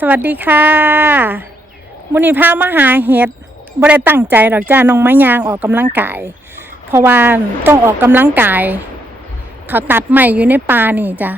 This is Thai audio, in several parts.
สวัสดีค่ะมุนีพามาหาเห็ดบ่ได้ตั้งใจหรอกจ้าน้องมะยางออกกำลังกาย เพราะว่าต้องออกกำลังกาย เขาตัดใหม่อยู่ในป่านี่จ้ะ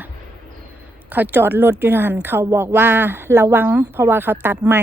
เขาจอดรถอยู่นั่นเขาบอกว่าระวัง เพราะว่าเขาตัดใหม่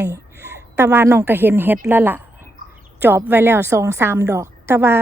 แต่ว่าน้องก็เห็นเห็ดแล้วล่ะ จอบไว้แล้วสองสามดอก แต่ว่า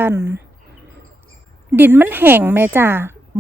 ดินมันแห้งแม่จ้า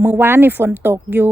มือว่านนี่ฝนตกอยู่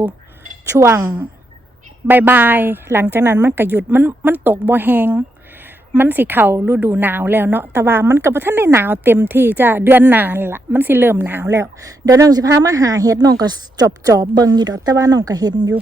ช่วง บายบายหลังจากนั้นมันก็หยุดมันมันตกบ่แหงมันสิเข้าฤดูหนาวแล้วเนาะ แต่ว่ามันก็บ่ทันได้หนาวเต็มที่จะเดือนหนานละมันสิเริ่มหนาวแล้ว เดี๋ยวน้องสิพามาหาเห็ดน้องก็จอบจอบเบิ่งอยู่ดอก แต่ว่าน้องก็เห็นอยู่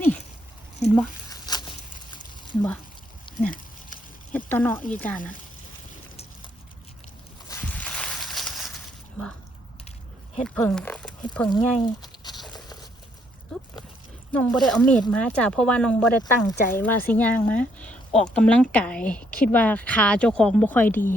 นี่ เห็นบ่ เห็นบ่นั่นเห็ดตอเนาะอยู่จานั่นบ่ เห็ดเพิ่งเห็ดเพิ่งใหญ่ น้องบ่ได้เอาเมดมาจ้ะเพราะว่าน้องบ่ได้ตั้งใจว่าสิย่างมาออกกำลังกาย คิดว่าขาเจ้าของบ่ค่อยดี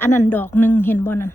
อันนั้นดอกหนึ่งเห็นบ่นั่น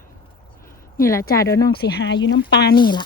นี่แหละจ้ะเดี๋ยวน้องสิหาอยู่น้ำปลานี่ล่ะ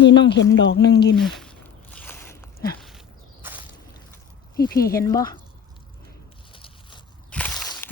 นี่น้องเห็นดอกหนึ่งอยู่นี่นะพี่พี่เห็นบ่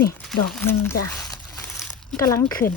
นี่ดอกหนึ่งจ้ะกำลังขึ้น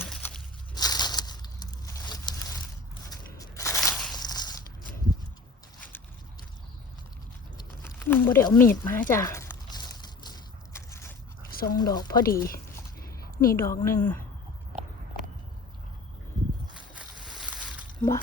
บ่ได้เอามีดมาจ้ะสองดอกพอดี นี่ดอกหนึ่งบ่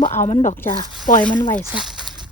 บ่เอามันดอกจ้ะปล่อยมันไว้ซะ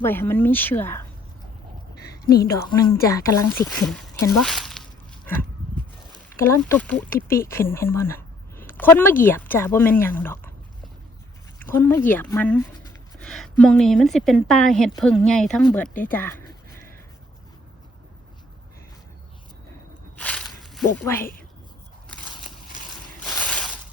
ไว้ให้มันมีเชื้อนี่ดอกหนึ่งจ้ะกำลังสิขึ้น เห็นบ่กำลังตุปุติปิขึ้นเห็นบ่น่ะคนมาเหยียบจ้ะบ่แม่นหยังดอก คนมาเหยียบมัน มองนี้มันสิเป็นป่าเห็ดผึ่งใหญ่ทั้งเบิดเด้จ้าบกไว้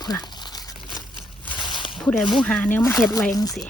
พูดละผู้ใดผู้หาเนี่ยมาเห็ดไว้จังสิ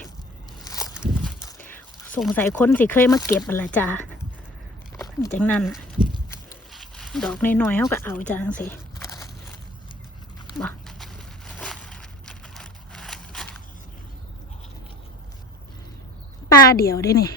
สงสัยคนสิเคยมาเก็บมันละจ้าหลังจากนั้น ดอกน้อยๆเขาก็เอาจ้าจังสิบ่ ป้าเดียวได้นี่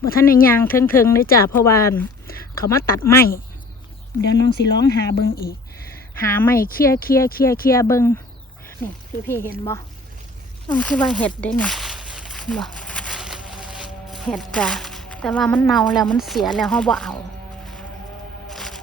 บ่ท่านในยางเทิงๆเลยจ้ะเพราะว่าเขามาตัดไม้เดี๋ยวน้องสิร้องหาเบิงอีก หาไม้เคลียเคลียเคลียเคลียเบิงนี่พี่พี่เห็นบ่น้องคิดว่าเห็ดได้นี่บ่เห็ดจ้ะแต่ว่ามันเน่าแล้วมันเสียแล้วเขาบ่เอา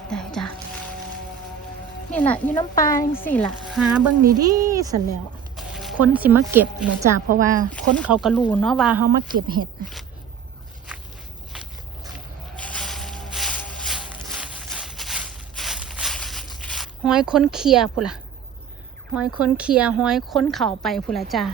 ได้จ้ะนี่แหละอยู่น้ำปลาจังสิล่ะ หาเบิงดีดีสันแล้ว คนสิมาเก็บนะจ้ะเพราะว่าคนเขาก็รู้เนาะว่าเขามาเก็บเห็ดห้อยคนเคลียร์พูนล่ะห้อยคนเคลียห้อยคนเข่าไปพูนละจ้ะ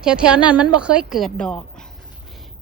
แถวๆนั้นมันบ่เคยเกิดดอก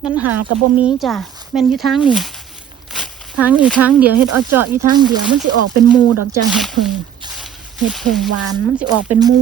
มันหากับบ่มีจ้ะแม่นอยู่ทางนี่ทางอีกทางเดียวเห็ดเอเจาะอีกทางเดียวมันสิออกเป็นมูดอกจังเห็ดพึ่ง เห็ดเผงหวานมันสิออกเป็นมู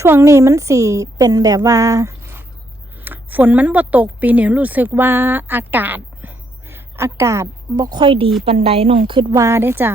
ช่วงนี้มันสิเป็นแบบว่า ฝนมันบ่ตกปีนี้รู้สึกว่าอากาศ อากาศบ่ค่อยดีปันใดน้องคิดว่าได้จ้ะ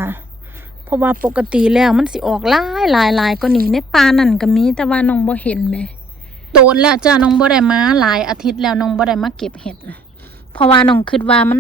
เพราะว่าปกติแล้วมันสิออกหลายหลายหลายก็หนีในป่านั่นก็มีแต่ว่าน้องบ่เห็นแหมโตนแล้วจ้ะน้องบ่ได้มาหลายอาทิตย์แล้วน้องบ่ได้มาเก็บเห็ดนะเพราะว่าน้องคิดว่ามัน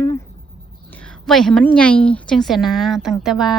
ไว้ให้มันใหญ่จังเสียนะตั้งแต่ว่า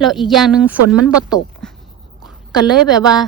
แล้วอีกอย่างหนึ่งฝนมันบ่ตกก็เลยแบบว่า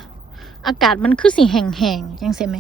อากาศมันคือสิแห้งๆจังเสียไหม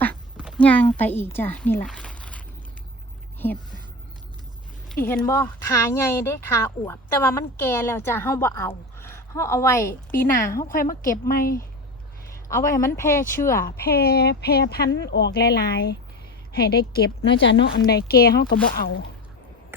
ปะย่างไปอีกจ้ะ นี่แหละเห็ดเห็นบ่ขาใหญ่เด้ขาอวบ แต่ว่ามันแก่แล้วจ้ะเฮาบ่เอาเฮาเอาไว้ ปีหน้าเฮาค่อยมาเก็บใหม่ เอาไว้มันแพร่เชื้อแพร่แพร่พันธุ์ออกหลายๆ ให้ได้เก็บเนาะจ้ะเนาะอันใดแก่เขาก็บ่เอา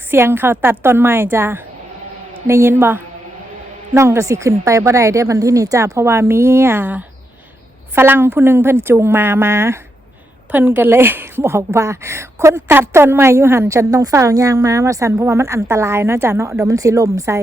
เสียงเขาตัดต้นไม้จ้ะได้ยินบ่น้องก็สิขึ้นไปบ่ได้ได้บันที่นี้จ้ะเพราะว่ามีอ่าฝรั่งผู้หนึงเพิ่นจูงมามาเพิ่นก็เลยบอกว่า คนตัดต้นไม้อยู่หันฉันต้องเฝ้ายางมาว่าสันเพราะว่ามันอันตรายนะจ้ะเนาะเดี๋ยวมันสิล่มใส่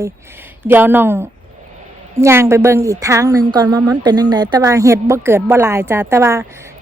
เดี๋ยวน้อง ย่างไปเบิ่งอีกทางหนึ่งก่อนว่ามันเป็นยังไงแต่ว่าเห็ดบ่เกิดบ่ลายจ้ะแต่ว่า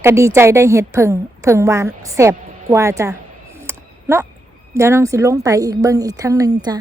ก็ดีใจได้เห็ดผึ่งผึ่งหวานแซ่บกว่าจ้ะเนาะเดี๋ยวน้องสิลงไปอีกเบิ่งอีกทั้งหนึ่งจ้ะ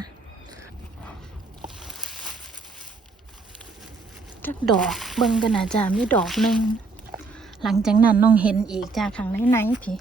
จักดอกเบิ่งกันนะจ้ะมีดอกหนึ่งหลังจากนั้นน้องเห็นอีกจ้ะข้างในไหนพี่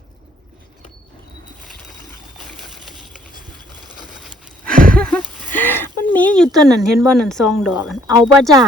มีอยู่ตัวนั้นเห็นบ่นั่นซองดอกเอาบ่จ้า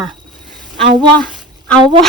เอาบ่เอาบ่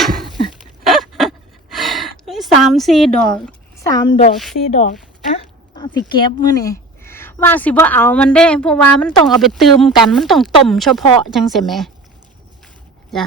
มีสามสี่ดอกสามดอกสี่ดอกอะสิเก็บมื้อนี่ว่าสิบ่เอามันเด้ เพราะว่ามันต้องเอาไปตืมกัน มันต้องต้มเฉพาะจังเสียแหมจ้ะ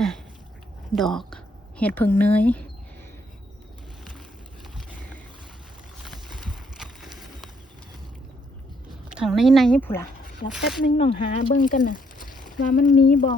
นี่ดอกเห็ดผึ่งเนยข้างในในผู้ล่ะ แล้วแป๊บนึงลองหาเบิ่งกันนะว่ามันมีบ่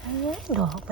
เอ้ยดอกไป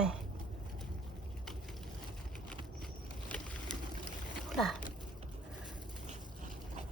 ล่ะ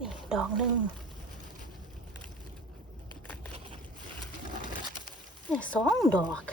นี่ดอกหนึ่งนี่สองดอก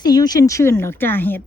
สิอยู่ชื้นๆดอกจ้าเห็ด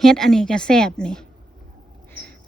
เห็ดอันนี้ก็แซ่บนี่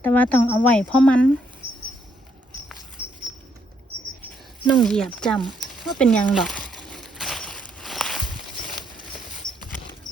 แต่ว่าต้องเอาไว้เพราะมันน้องเหยียบจำว่าเป็นยังดอก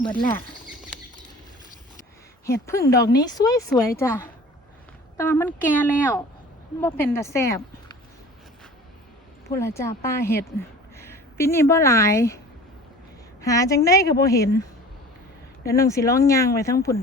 เบิดแหละเห็ดพึ่งดอกนี้สวยๆจ้ะ แต่ว่ามันแก่แล้วมันบ่เป็นตาแซบพูดลจ้าป้าเห็ดปีนี้บ่หลาย หาจังได้ก็บ่เห็น เดี๋ยวนังสิร้องยางไว้ทั้งพุ่น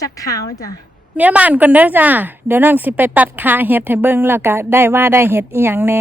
จักขาวจ้ะเมียบ้านก่อนเด้อจ้าเดี๋ยวนังสิไปตัดขาเห็ดให้เบิ่งแล้วก็ได้ว่าได้เห็ดอีหยังแน่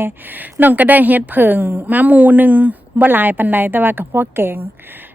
น้องก็ได้เห็ดเผิงมาหมูหนึ่งบ่หลายปานใดแต่ว่ากับพวกแกง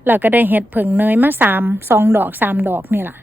แล้วก็ได้เห็ดเผิงเนยมาสามสองดอกสามดอกนี่ล่ะ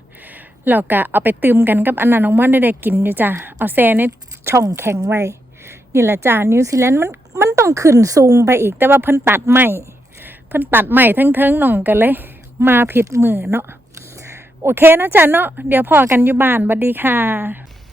แล้วก็เอาไปตืมกันกับอันนั้นน้องม่อนได้ได้กินอยู่จ้ะเอาแซ่ในช่องแข็งไว้นี่แหละจ้านิวซีแลนด์มันมันต้องขึ้นสูงไปอีกแต่ว่าเพิ่นตัดใหม่ เพิ่นตัดใหม่ทั้งเทิงๆหน่องกันเลย มาผิดมือเนาะโอเคนะจ๊ะเนาะเดี๋ยวพอกันอยู่บ้านบัดดีค่ะ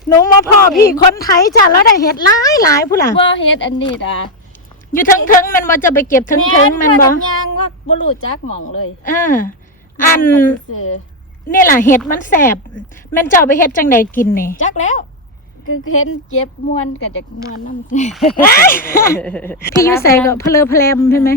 หนูมาพ่อพี่คนไทยจ้ะแล้วได้เห็ดหลายหลายผู้หล่ะบ่เฮ็ดอันนี้ด่ะอยู่เทิงเทิงๆมันบ่จะไปเก็บเทิงเทิงๆมันบ่แย่างว่าบ่รู้จักหม่องเลยเอออันซื่อนี่ล่ะเห็ดมันแสบแม่นเจ้าไปเฮ็ดจังใดกินนี่จักแล้ว คือเห็นเจ็บมวนก็จักมวนนำพี่อยู่ใส่ก็เพลอเพลมใช่ไหม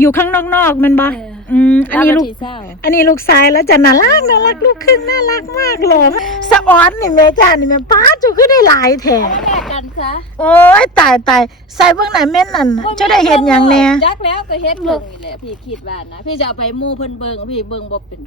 อยู่ข้างนอกๆแมันบ่เอออืมอันนี้ลูก เศร้าอันนี้ลูกชายแล้วจะน่ารักน่ารักลูกครึ่งน่ารักมากเลยสะออนนี่แม่จ้านี่แม่ป้าจูก็ได้หลายแถเอาแลกกันซะโอ้ยตายตายใส่เบื้องไหนเม่นนั่นน่ะเจะได้เห็นอย่างแน่จักแล้วก็เฮ็ดเบิ่งนี่แหละพี่คิดว่านะพี่จะเอาไปหมู่เพิ่นเบิ่งพี่เบิ่งบ่เป็น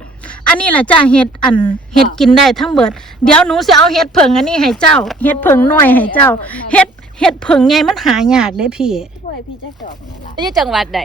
อันนี้แหละจ้าเห็ดอันเห็ดกินได้ทั้งเบิด เดี๋ยวหนูจะเอาเห็ดเผิงอันนี้ให้เจ้าเห็ดเผิงน้อยให้เจ้าเห็ดเห็ดเผิงไงมันหายากเด้พี่ช่วยพี่จักดอกนี่ล่ะอยู่จังหวัดใด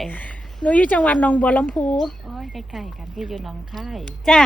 หนูอยู่จังหวัดหนองบัวลำพูโอ้ยใกล้ๆกันพี่อยู่หนองคายจ้า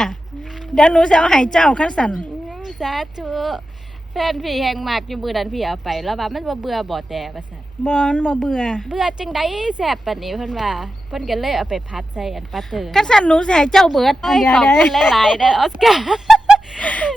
เดี๋ยวหนูจะเอาให้เจ้าขั้นสันอืมสาธุแฟนพี่แห่งมากอยู่มื้อนั้นพี่เอาไป แล้วว่ามันบ่เบื่อบ่แต่ว่าซั่นบอนบ่เบื่อ เบื่อจังไดแซ่บปานนี้เพิ่นว่าเพิ่นก็เลยเอาไปพัดใส่อันปลาเตอร์ขั้นสันหนูจะให้เจ้าเบิดโอ้ยเดี๋ยขวอบเดี๋ยวคุณหลายๆเด้อออสการ์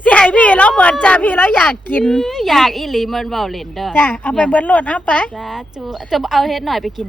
สิให้พี่แล้วเบิดจ้าพี่แล้วอยากกิน อยากอีหลีมันเว้าเล่นเด้อจ้าเอาไปเบิดโลดเอาไปสาธุจะเอาเฮ็ดหน่อยไปกิน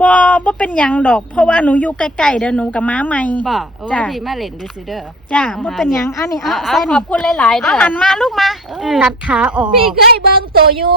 บ่บ่เป็นหยังดอก เพราะว่าหนูอยู่ใกล้ๆเดี๋ยวหนูกับม้าใหม่บ่โอ้จ้ะพี่มาเล่นดูสิเด้อจ้าบ่เป็นหยังอันนี้เอาเอาใส่ขนี่อบคุณหลายๆเด้เอาอหันมาลูกมาเออตัดขาออก พี่เคยเบิ่งตัวอยู่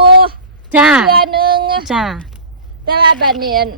จ้าเทื่อหนึงจ้าแต่ว่าบัดนี้อัน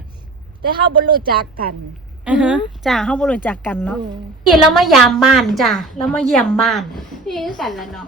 แต่เฮาบ่รู้จักกัน อือฮะจ้าเฮาบ่รู้จักกันเนาะอืมกินแล้วมายามบ้านจ้าแล้วมาเยี่ยมบ้านพี่คือกันละเนาะ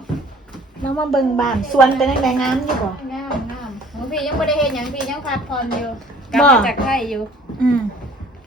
แล้วมาเบิ่งบ้านสวนเป็นจังไดงามอยู่บ่งามงามของพี่ยังไม่ได้เห็นอย่างพี่ยังพักผ่อนอยู่กบ่ลับมาจากไทยอยู่อืม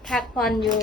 พักผ่อนอยู่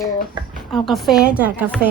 เอากาแฟจ้ากาแฟ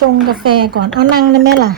ชงกาแฟก่อนเอานั่งได้ไหมล่ะ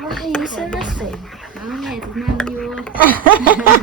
โอ้ยซื้อสิน้องแม่จะนั่งอยู่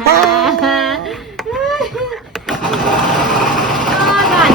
อ้าวบ้าน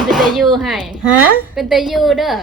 เป็นแต่อยู่ให้ ฮะ เป็นแต่อยู่เด้อ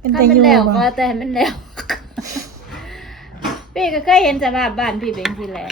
เป็นแต่ถ้ามัอยู่แล้วบ่ ก็แต่ให้มันแล้ว พี่ก็เคยเห็นสภาพบ้านพี่เป็นที่แหละ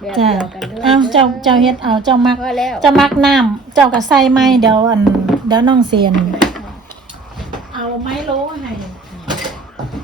แบบจ้าเดียวกันเลยเอาเจ้าเจ้าเฮ็ดเอาเจ้ามักพอแล้ว เจ้ามักน้ำเจ้าก็ใส่ไม้เดี๋ยวอันเดี๋ยวน้องเสียน เอาไม้โลให้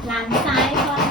หลานซ้ายก่อน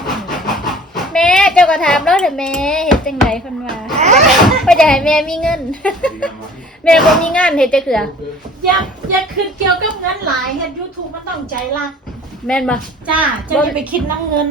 แม่เจ้าก็ถามแล้วเถอะแม่เห็น จังไดเพิ่นว่าเพิ่นจะให้แม่มีเงิน แม่บ่มีงานเฮ็ดจักเทื่ออย่าอย่าคิดเกี่ยวกับเงินหลายเฮ็ด YouTube มันต้องใจรัก แม่นบ่จ้าเจ้าอย่าไปคิดน้ำเงิน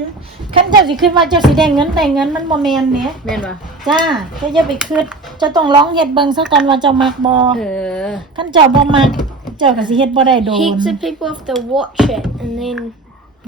คันเจ้าสิคิดว่าเจ้าสิได้เงินได้เงินมันบ่แม่นเนี่ยแม่นบ่จ้าเจ้าอย่าไปคิดเจ้าต้องลองเฮ็ดเบิ่งซะก่อนว่าเจ้ามักบ่เออคันเจ้าบ่มักเจ้าก็สิเฮ็ดบ่ได้โดน Heaps of people have to watch it and then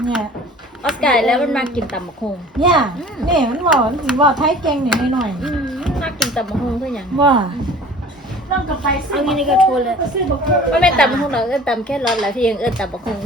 เนี่ย ออสการ์แล้วมันมากินตำบักหุ่งเนี่ยนี่มันเว้ามันสิเว้าไทยเก่งนี่หน่อยอืมมันมากินตำบักหุ่งคือหยังๆว่าน้องก็ไปซื้อ I'm gonna go toilet ซื้อบักหุ่งมันเป็นตำบักหุ่งเราเอิ้นตำแค่รสแล้วที่ยังเอิ้นตำบักหุ่ง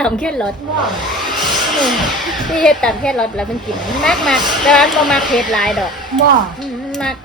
ตำแค่รสว่าอืมที่เฮ็ดตำแค่รสแล้วมันกินมากมากๆแต่ว่ามันบ่มักเผ็ดหลายดอกว่าอืมมันมัก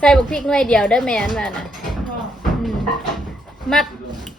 ใส่บักพริกหน่วยเดียวเด้อแม่นว่าน่ะอืมมัก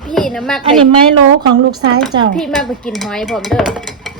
พี่นะมักอันนี้ไมโลของลูกชายเจ้าพี่มักไปกินหอยผมเด้อ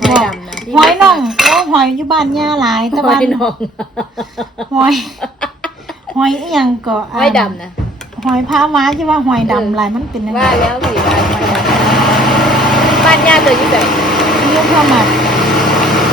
หอยดำนะพี่หอยน้องโอ้หอยอยู่บ้านย่าหลายหแต่อว่ายน้องหอย หอยอีหยังก็หอยดำนะ หอยพาว้าที่ว่าหอยดำหลายมันเป็นยังไงว่าแล้วพี่ว่าหอยดำบ้านย่าตัวอยู่ไหนเรื่องเข้ามา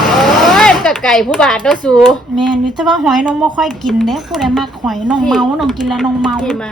โอ้ยมันก็ไก่ผู้บาทเนาะสู แม่นอยู่แต่ว่าหอยน้องบ่ค่อยกินเด้ผู้ใดมักหอยน้องเมาน้องกินแล้วน้องเมาพี่มา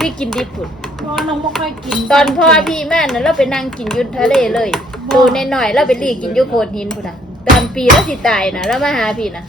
พี่กินดิบพุ่น เพราะว่าน้องบ่ค่อยกินตอนพ่อพี่แม่น่ะเราไปนั่งกินอยุทะเลเลยตัวน้อยๆเราไปรีกินอยุโขดหินพุ่นน่ะตอนปีแล้วสิตายน่ะแล้วมาหาพี่น่ะ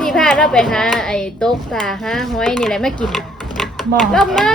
พี่พาเราไปหาไอ้โต๊กปลาหาหอยนี่แหละมากินบ่เรามา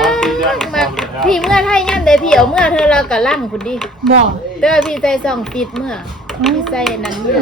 กมากพี่เมื่อไทยยันเลยพี่เอาเมื่อเธอเรากะล่ำคุณดิบ่แต่ว่าพี่ใส่ซองปิดเมื่อพี่ใส่อันนั้นเมื่อ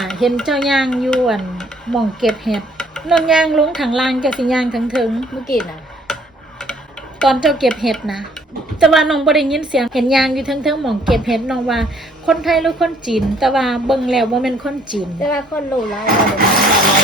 อ่าเห็นเจ้าย่างอยู่อันหม่องเก็บเห็ดน้องย่างลงข้างล่างเจ้าสิย่างถึงถึงเมื่อกี้น่ะ ตอนเจ้าเก็บเห็ดนะ แต่ว่าน้องบ่ได้ยินเสียงเห็นย่างอยู่ถึงถึงหม่องเก็บเห็ดน้องว่า คนไทยหรือคนจีน แต่ว่าเบิ่งแล้วบ่แม่นคนจีน แต่ว่าคนรู้แล้วว่าเดี๋ยวมันมาอะไร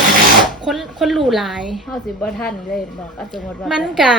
คนคนรู้หลาย เฮาสิบ่ทันเลยบอกอาจจะหมดว่ามัมันกะ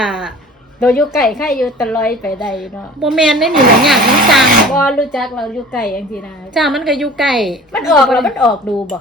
โดยอยู่ไก่ไข่อยู่ตะลอยไปได้เนาะบ่แม่นได้นี่แหละยากมันจังบ่รู้จักเราอยู่ไก่จังซี่นะจ้ามันก็อยู่ใกล้มันออกแล้วมันออกดูบ่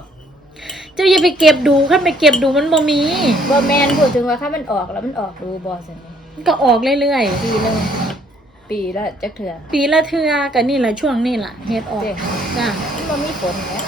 เจ้าอย่าไปเก็บดูคันไปเก็บดูมันบ่มี บ่แม่นพูดถึงว่าถ้ามันออกแล้วมันออกดูบ่ซั่นมัน ก็ออกเรื่อยปีหนึงปีละจักเทื่อๆ ปีละเทื่อก็นี่แหละช่วงนี้ล่ะเฮ็ดออกเด้จ้ามันบ่มีฝนแล้ว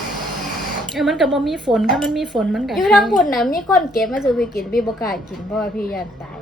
เออมันก็บ่มีฝนถ้ามันมีฝนมันก็อยู่ทางพุ่นน่ะมีคนเก็บมาสู่พี่กินพี่บ่กล้ากินเพราะว่าพี่ย่านตาย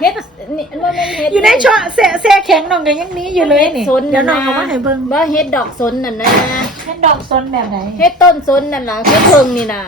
เฮ็ดนี่มันบ่แม่นเฮ็ด อยู่ในช่องแซ่แซ่แข็งน้องก็ยังมีอยู่เลยนี่ซนเดี๋ยวน้องเอามาให้เบิ่งบ่เฮ็ดดอกสนน่ะนะเฮ็ดดอกซนแบบไหน เฮ็ดต้นสนนั่นล่ะเฮ็ดเพิงนี่น่ะ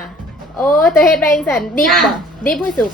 โอ้ยแต่เฮ็ดไปจังซั่นดิบบ่อะ ดิบผู้สุก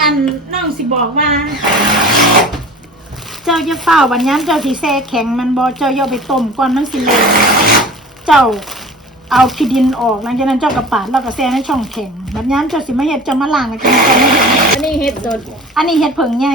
อันน้องสิบอกว่า เจ้าจะเฝ้าบัดยามเจ้าสิแซ่แข็งมันบ่เจ้าอย่าเอาไปต้มก่อนมันสิเละเจ้าเอาขี้ดินออกหลังจากนั้นเจ้าก็ปาดแล้วก็แซ่ในช่องแข็งบัดยามเจ้าสิมาเฮ็ดเจ้ามาล้างแล้วก็เจ้ามาเฮ็ดอันนี้เฮ็ดสดอันนี้เฮ็ดเผิงใหญ่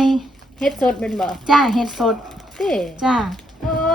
เฮ็ดสดเป็นบ่จ้าเฮ็ดสดเด้จ้า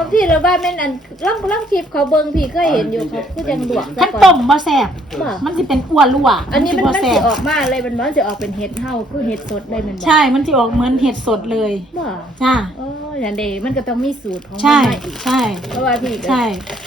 โอ้พี่ละบ้านแม่นอันล่องล่องคลิปเขาเบิ่งพี่เคยเห็นอยู่เขาคือจังดวกคันต้มบ่แซ่บบ่มันสิเป็นอ้วนรั่วอันนี้มันสิมันบ่สิแซ่บออกมาเลยมันมันสิออกเป็นเห็ดเฮาคือเห็ดสดเลยแมันบ่ใช่ มันสิออกเหมือนเห็ดสดเลยบ่จ้าโอ้ยอันเดมันก็ต้องมีสูตรของมันใช่มาอีกใช่เพราะว่าพี่ก็ใช่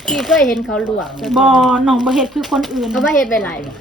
พี่เคยเห็นเขาลวกบ่น้องบ่เฮ็ดคือคนอื่นเอามาเฮ็ดไปหลายบ่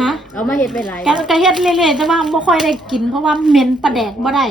ฮะเอามาเฮ็ดไปหลายแกก็เฮ็ดเรื่อยๆแต่ว่าบ่ค่อยได้กิน เพราะว่าเหม็นปลาแดกบ่ได้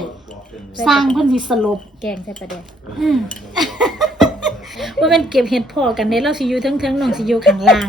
สร้างเพิ่นสิสลบแกงใส่ปลาแดกอืม ว่าเป็นเก็บเห็ดพอกันเด้เราสิอยู่เทั้งๆน้องสิอยู่ข้างล่าง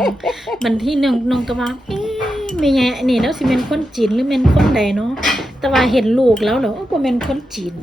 บันที่หนึ่งน้องก็ว่าเอ๊ะแม่ใหญ่อันนี้แล้วสิเป็นคนจีนหรือเป็นคนใดเนาะแต่ว่าเห็นลูกแล้วเหรอโอ้บ่แม่นคนจีน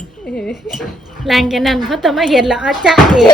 หลังจากนั้นเขาต้องมาเห็นแล้วอาจ้าเอ๋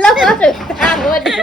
แล้วก็ถึงทางว่าดี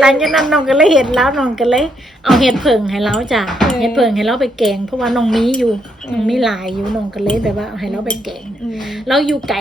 หลังจากนั้นน้องก็เลยเห็นแล้วน้องก็เลย เอาเห็ดเผิงให้เราจ้ะเออเห็ดเผิงให้เราไปแกง เพราะว่าน้องมีอยู่น้องมีหลายอยู่น้องก็เลยแบบว่าเอาให้เราไปแกงอืมเราอยู่ไกล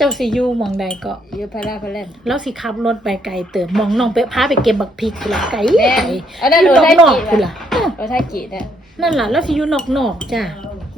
เจ้าสิอยู่หมองใดก็อยู่พาราพาแลนเราสิขับรถไปไกลเติมมองน้องไปพาไปเก็บบักพริกพุ่นละไกลแม่ไกลอันนั้นอยู่โอไทยนอกกิๆพุ่นละเออโอไทยกิเนี่ยนั่นล่ะเราสิอยู่นอกนอกๆจ้ะ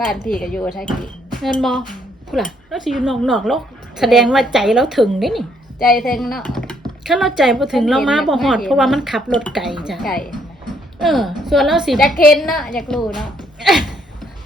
บ้านพี่ก็อยู่โอไทยกิแม่นบ่พุ่นล่ะเราสิอยู่นอกนอกๆแล้วแสดงว่าใจเราถึงเด้นี่ใจถึงเนาะ ถ้าเราใจบ่ถึงเรามาบ่ฮอดเห็นเพราะว่ามันขับรถไกลจ้ะไก่เออ ส่วนเราสิ อยากเห็นเนาะอยากรู้เนาะ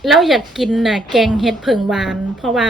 เราอยากกินน่ะแกงเห็ดเผิงหวาน เพราะว่า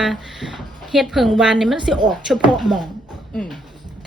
เห็ดเผิงหวานนี่มันสิออกเฉพาะหม่องอืม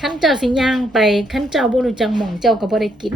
ขั้นเจ้าสิย่างไปขั้นเจ้าบ่รู้จักหม่องเจ้าก็บ่ได้กิน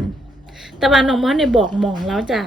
แต่ว่าน้องบ่ได้บอกหม่องแล้วจ้ะ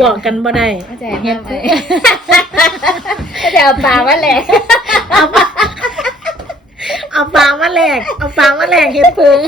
บอกกันบ่ได้เข้าใจไหมเข้าใจเอาปลามาแหละเอาปลาเอาปลามาแลกเอาปลามาแลกเห็ดเผิง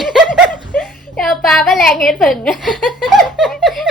เอาปลามาแหลกเห็ดผึ่ง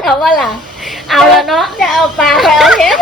เอาว่าล่ะเอาละเนาะจะเอาปลาไปเอาเห็ด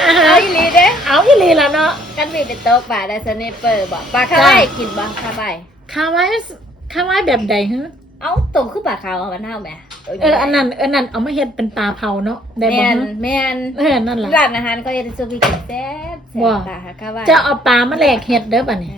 อ่าฮะเอาอีหลีเด้เอาอีหลีละเนาะกันมีเป็นโต๊ะปลาได้สเนปเปอร์บ่ปลาคาไว้กินบ่คาไว้ข้าวไว้ข้าวไว้แบบใดฮะเอาตุ่มคือปลาขาวเอามันเท่าแหม่เอออันนั้นเออนั่นเอามาเฮ็ดเป็นปลาเผาเนาะได้แมบ่นฮะแมนเออนั่นล่ะร้านอาหารก็จะซุปพี่กินแซ่บแซ่บว้าปลาคาไว้จะเอาปลามาแลกเฮ็ดเด้อบัดนี้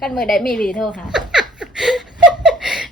กันมือได้มีวีโทรค่ะ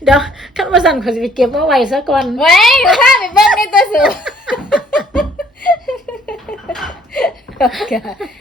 เดี๋ยวคันว่าสั่นเขาสิไปเก็บมาไว้ซะก่อนไว้ก็พาไปเบิ้งในตัวสูง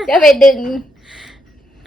จะไปดึง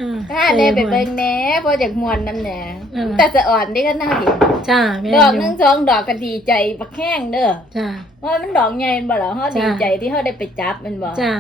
อืมถ้าแน่ไปเบิ้งแหน่เพอจากมวนน้ำแหน่เออแต่จะอ่อนได้ก็น่าเห็นจ้าแม่นดอกยู่หนึงสองดอกก็ดีใจบักแห้งเด้อจ้าเพราะมันดอกใหญ่บ่เหรอเฮาจ้ะดีใจที่เฮาได้ไปจับมันบ่จ้า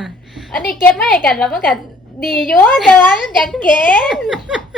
อันนี้เก็บมาให้กันแล้วมันก็ดีอยู่แต่ว่ามันอยากเก็บ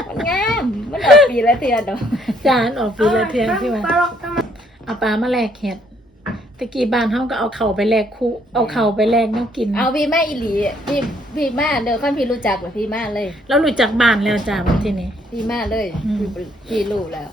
มันงาม มันออกปีละเทื่อดอกจ้าอันออกปีละเทื่อที่ว่าเอาปลามาแลกเฮ็ด ตะกี้บ้านเฮาก็เอาเข่าไปแลกคู่เอาเข่าไปแลกแน้ำกิน เอาพี่มาอีหลีพี่พี่มาเดี๋ยวค่อนพี่รู้จักเหรอพี่มาเลยแล้วรู้จักบ้านแล้วจ้าวันที่นี้พี่มาเลยอืม พี่พี่รู้แล้ว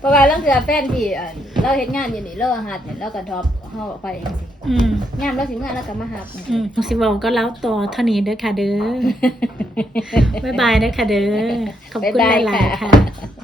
เพราะว่าเรื่องเรือแฟนพี่อะเราเฮ็ดงานอยู่นี่เราหัดเนี่ยเราก็ทอบเฮาไปเองสิอืมงามเราสิมาแล้วก็มาหับอืมสิเว้าก็แล้วต่อเท่านี้เด้อค่ะเด้อ บ๊ายบายเด้อค่ะเด้อ ขอบคุณหลายๆค่ะ